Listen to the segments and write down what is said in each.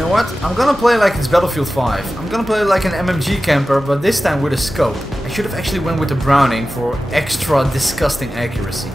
know what? I'm gonna play like it's Battlefield 5. I'm gonna play like an MMG camper, but this time with a scope. I should have actually went with the Browning for extra disgusting accuracy.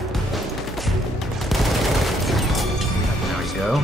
There we go.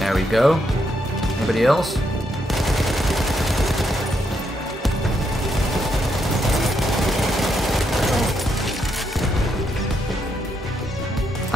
There we go. Anybody else?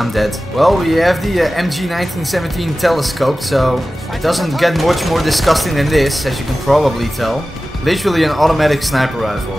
I'm dead. Well, we have the uh, MG 1917 telescope, so it doesn't get much more disgusting than this, as you can probably tell. Literally an automatic sniper rifle.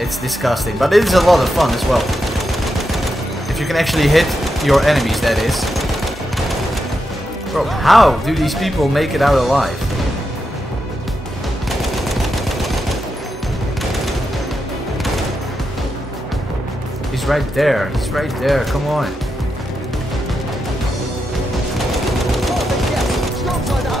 It's disgusting, but it is a lot of fun as well. If you can actually hit your enemies, that is. Bro, how do these people make it out alive? He's right there. He's right there. Come on.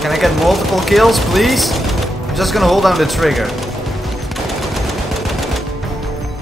Can I get multiple kills, please? I'm just gonna hold down the trigger.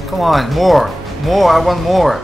Come on, more. More. I want more.